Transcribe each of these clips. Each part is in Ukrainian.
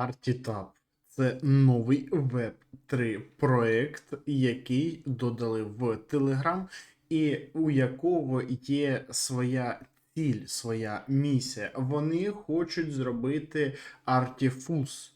ArtiTab це новий Web3 проект, який додали в Telegram, і у якого є своя ціль, своя місія. Вони хочуть зробити Artifus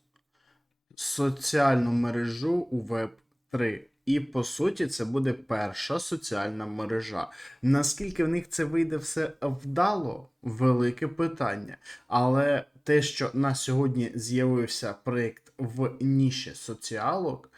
соціальну мережу у Web3. І по суті, це буде перша соціальна мережа. Наскільки в них це вийде все вдало, велике питання. Але те, що на сьогодні з'явився проєкт в ніші соціалок,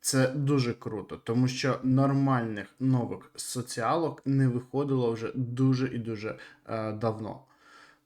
це дуже круто, тому що нормальних нових соціалок не виходило вже дуже і дуже е, давно.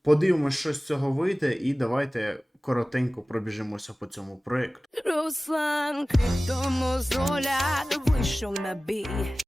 Подивимось, що з цього вийде, і давайте коротенько пробіжимося по цьому проєкту. Руслан Критому з роля вийшов на бій.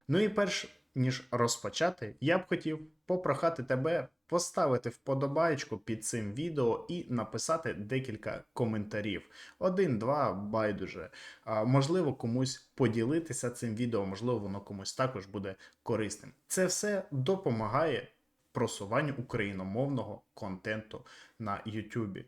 Ну і перш ніж розпочати, я б хотів попрохати тебе поставити вподобайку під цим відео і написати декілька коментарів. Один, два, байдуже. А, можливо, комусь поділитися цим відео, можливо, воно комусь також буде корисним. Це все допомагає просуванню україномовного контенту на YouTube.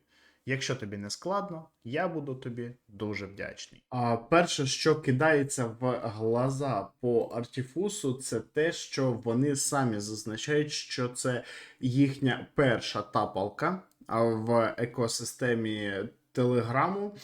Якщо тобі не складно, я буду тобі дуже вдячний. А перше, що кидається в глаза по артіфусу, це те, що вони самі зазначають, що це їхня перша тапалка в екосистемі Телеграму.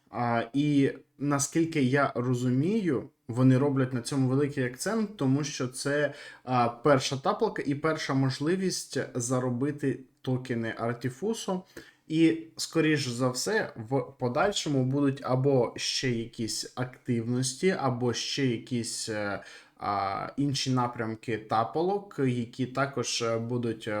І наскільки я розумію, вони роблять на цьому великий акцент, тому що це а, перша тапалка і перша можливість заробити токени артіфусу. І, скоріш за все, в подальшому будуть або ще якісь активності, або ще якісь е, а, інші напрямки тапалок, які також е, будуть е,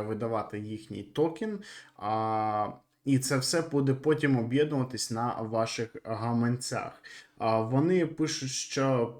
видавати їхній токен. А, і це все буде потім об'єднуватись на ваших гаманцях. А, вони пишуть, що.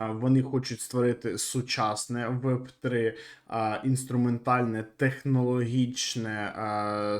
Вони хочуть створити сучасне Web3 а, інструментальне, технологічне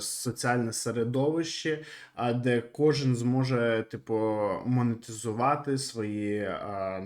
соціальне середовище, де кожен зможе, типу, монетизувати свої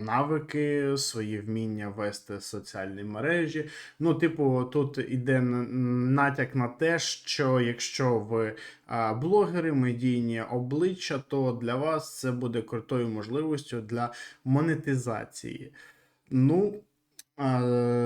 навики, свої вміння вести соціальні мережі. Ну, типу, тут іде натяк на те, що якщо ви блогери, медійні обличчя, то для вас це буде крутою можливістю для монетизації. Ну,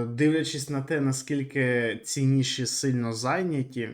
дивлячись на те, наскільки ці ніші сильно зайняті,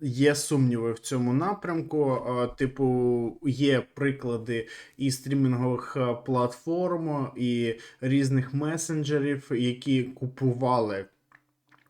є сумніви в цьому напрямку. Типу, є приклади і стрімінгових платформ, і різних месенджерів, які купували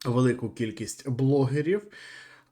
велику кількість блогерів.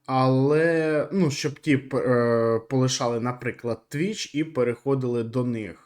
Але ну, щоб ті е, полишали, наприклад, Twitch і переходили до них,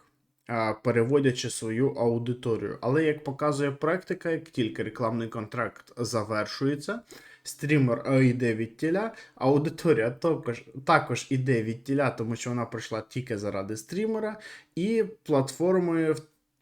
переводячи свою аудиторію. Але як показує практика, як тільки рекламний контракт завершується, стрімер е, йде від тіля, аудиторія також, також іде від тіля, тому що вона прийшла тільки заради стрімера, і платформи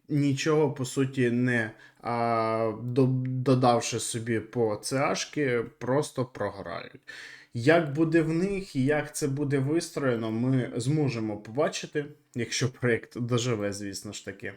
нічого по суті не а, до, додавши собі по CH, просто програють. Як буде в них і як це буде вистроєно, ми зможемо побачити, якщо проєкт доживе, звісно ж таки.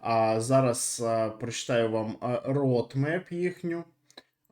А зараз а, прочитаю вам roadmap їхню.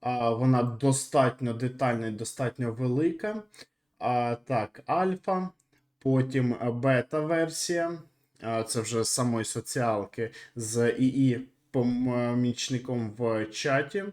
А, вона достатньо детальна і достатньо велика. А, так, альфа, потім бета-версія. Це вже з самої соціалки з ІІ помічником в чаті.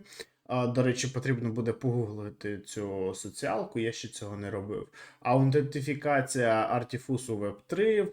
До речі, потрібно буде погуглити цю соціалку, я ще цього не робив. Аутентифікація Artifus у Web3,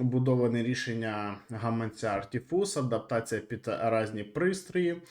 вбудоване рішення гаманця Artifus, адаптація під різні пристрої,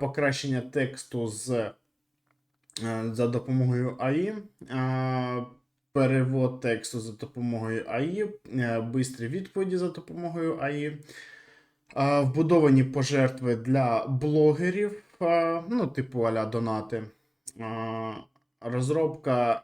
покращення тексту з, е, за допомогою АІ. Перевод тексту за допомогою АІ, е, бистрі відповіді за допомогою АІ, вбудовані пожертви для блогерів, ну, типу аля донати, розробка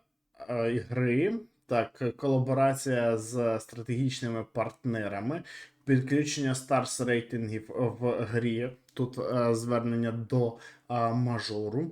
гри, так, колаборація з стратегічними партнерами, підключення старс рейтингів в грі. Тут е, звернення до е, мажору.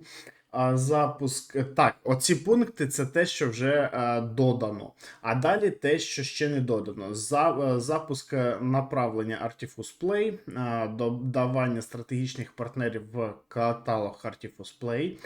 Запуск. Так, оці пункти це те, що вже е, додано. А далі те, що ще не додано. За, е, запуск е, направлення Artifus Play, е, додавання стратегічних партнерів в каталог Artifus Play,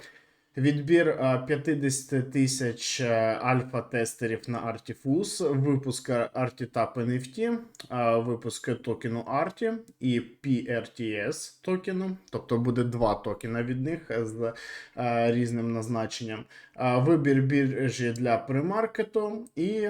Відбір е, 50 тисяч е, альфа-тестерів на Artifus, випуск Artitap NFT, е, випуск токену Arti і PRTS токену, тобто буде два токена від них з е, різним назначенням, е, вибір біржі для премаркету і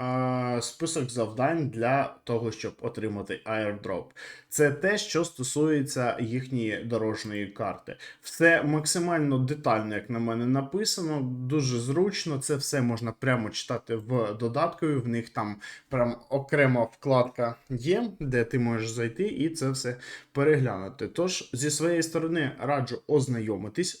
е, список завдань для того, щоб отримати airdrop. Це те, що стосується їхньої дорожньої карти. Все максимально детально, як на мене, написано, дуже зручно. Це все можна прямо читати в додаткові. В них там прям окрема вкладка є, де ти можеш зайти і це все переглянути. Тож, зі своєї сторони, раджу ознайомитись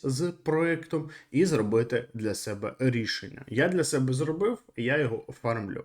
з проектом і зробити для себе рішення. Я для себе зробив, я його оформлю.